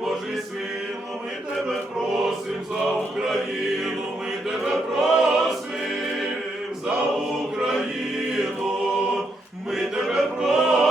Божий сину, ми тебе просим за Україну, ми тебе просим за Україну, ми тебе просим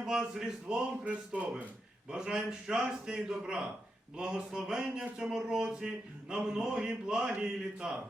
Вітаємо вас з Різдвом Христовим, бажаємо щастя і добра, благословення в цьому році на многі благі і літа.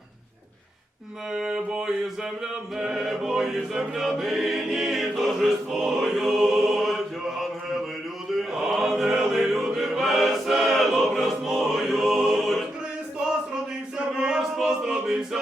Небо і земля, небо і земля нині торжествують. Ангели, люди, Ангели, люди весело празнують. Христос родився, Христос родився,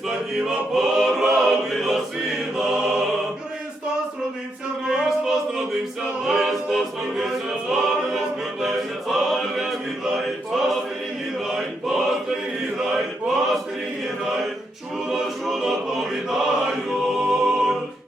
Пречиста діва породила сина. Христос родився, Христос родився, Христос родився, царя спитайся, царя спитай, пастирі гідай, пастирі гідай, пастирі гідай, чудо, чудо повідають.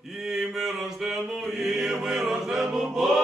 І ми рождену, і ми рождену Богу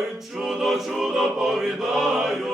гідай, чудо, чудо повідають.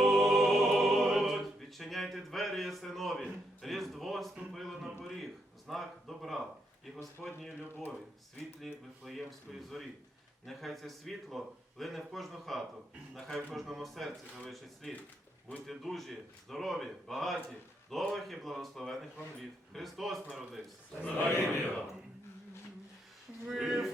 Відчиняйте двері, синові, Різдво ступило на поріг, знак добра і Господньої любові, світлі Вифлеємської зорі. Нехай це світло лине в кожну хату, нехай в кожному серці залишить слід. Будьте дужі, здорові, багаті, довгих і благословених вам літ. Христос народився.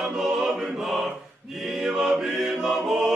Розійшлася новина, Діва бідному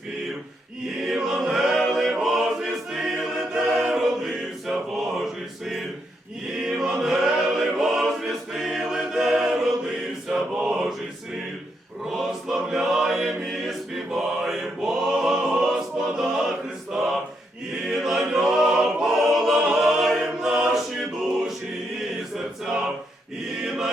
спів, Євангели возвістили, де родився Божий син, Євангели возвістили, де родився Божий син, прославляєм і співаєм Бога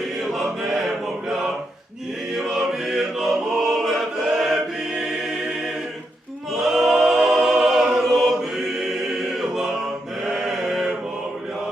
народила немовля, Діва вільному вертепі народила немовля.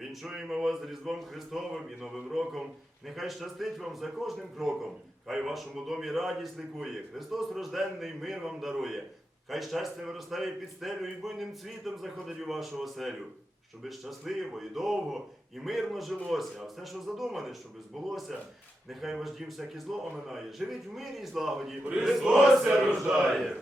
Вінчуємо вас з Різдвом Христовим і Новим роком. Нехай щастить вам за кожним кроком. Хай вашому домі радість ликує. Христос рожденний мир вам дарує. Хай щастя виростає під стелю і буйним цвітом заходить у вашу оселю. Щоби щасливо і довго, і мирно жилося, а все, що задумане, щоби збулося. Нехай ваш дім всяке зло оминає. Живіть в мирі і злагоді. Христос рождає.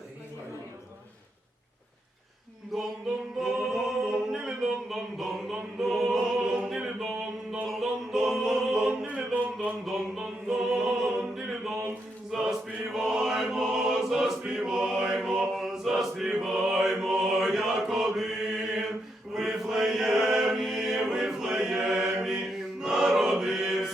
Заспіваймо,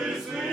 народився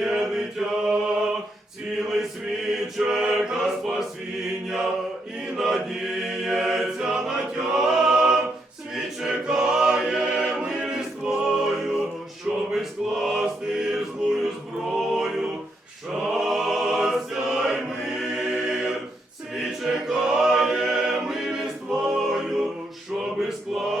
цілий світ чека спасіння і надіється на тя, світ чекає милість твою, щоби скласти злую зброю, щастя й мир, світ чекає милість твою, щоби скласти.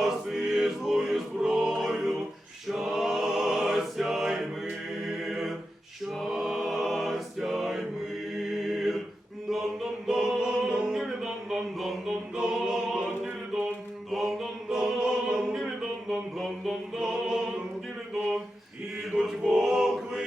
Ідуть вовкви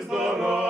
і дарами,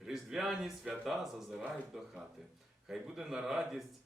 Різдвяні свята зазирають до хати. Хай буде на радість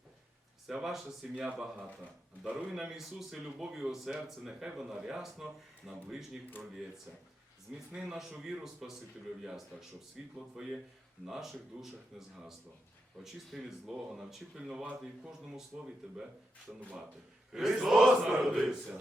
вся ваша сім'я багата. Даруй нам Ісусе любові у серце, нехай вона рясно на ближніх пролється. Зміцни нашу віру, Спасителю в яслах, щоб світло Твоє в наших душах не згасло. Очисти від злого, навчи пильнувати і в кожному слові Тебе шанувати. Христос народився.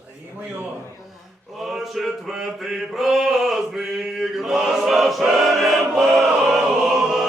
А четвертий праздник Наша перемога,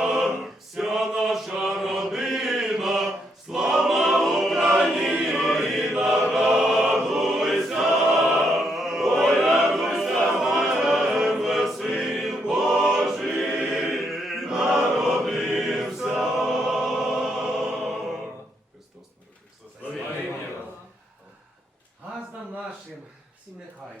всім нехай,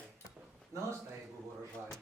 на гостей був урожай,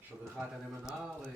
щоби хати не минали,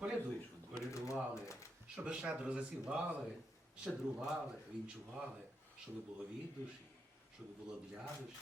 колядуй, щоб колядували, щоби щедро засівали, щедрували, вінчували, щоби було від душі, щоби було для душі,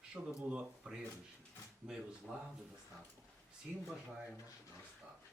щоби було при душі, миру злагоди достатку. Всім бажаємо на остатку.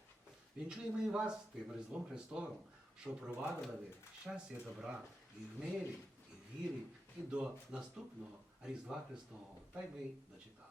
Вінчуємо і вас тим Різдвом Христовим, що провадили ви щастя добра і в мирі, і в вірі, і до наступного Різдва Христового. Та й ми дочекали.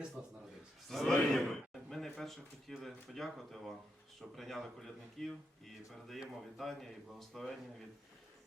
Христос народився. Славімо. Ми найперше хотіли подякувати вам, що прийняли колядників і передаємо вітання і благословення від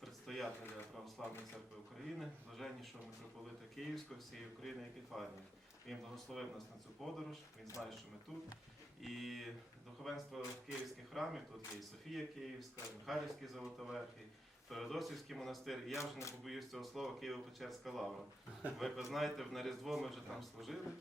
предстоятеля Православної церкви України, блаженнішого митрополита Київського, всієї України Епіфанії. Він благословив нас на цю подорож, він знає, що ми тут. І духовенство київських храмів, тут є і Софія Київська, Михайлівський Золотоверхий, Феодосівський монастир, і я вже не побоюсь цього слова Києво-Печерська лавра. Ви, ви знаєте, на Різдво ми вже там служили,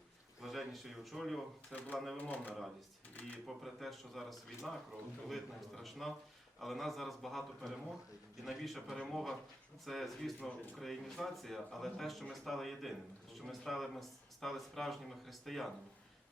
блаженніший очолював. Це була невимовна радість. І попри те, що зараз війна, кровопролитна і страшна, але нас зараз багато перемог. І найбільша перемога це, звісно, українізація, але те, що ми стали єдиними, що ми стали, ми стали справжніми християнами.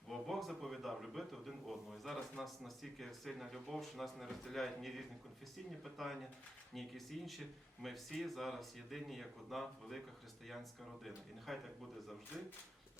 Бо Бог заповідав любити один одного. І зараз в нас настільки сильна любов, що нас не розділяють ні різні конфесійні питання, ні якісь інші. Ми всі зараз єдині як одна велика християнська родина. І нехай так буде завжди.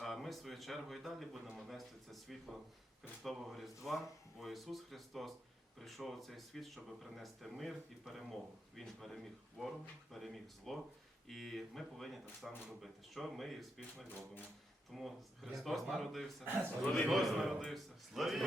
А ми, в свою чергу, і далі будемо нести це світло Христового Різдва, бо Ісус Христос прийшов у цей світ, щоб принести мир і перемогу. Він переміг ворога, переміг зло, і ми повинні так само робити, що ми і успішно робимо. Тому Христос народився. Христос народився. Славімо.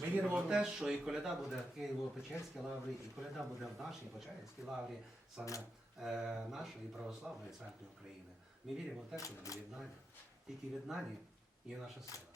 Ми віримо в те, що і коляда буде в Києво-Печерській лаврі, і коляда буде в нашій Почаївській лаврі, саме нашої православної церкви України. Ми віримо в те, що ми єднані. Тільки в є наша сила.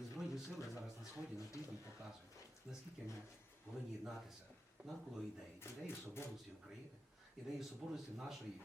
І Збройні сили зараз на сході, на півдні показують, наскільки ми повинні єднатися навколо ідеї, ідеї соборності України, ідеї соборності нашої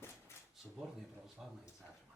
соборної православної церкви.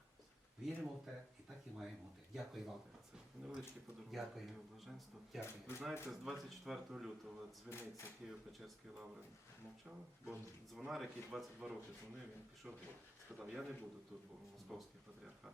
Віримо в те і так і маємо бути. Дякую вам. Це невеличкий подарунок. Дякую. Його блаженство. Дякую. Ви знаєте, з 24 лютого дзвіниця Києво-Печерської лаври мовчала, бо дзвонар, який 22 роки дзвонив, він пішов і сказав, я не буду тут, бо московський патріархат.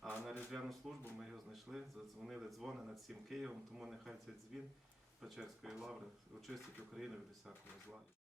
А на різдвяну службу ми його знайшли, задзвонили дзвони над всім Києвом, тому нехай цей дзвін Печерської лаври очистить Україну від усякого зла.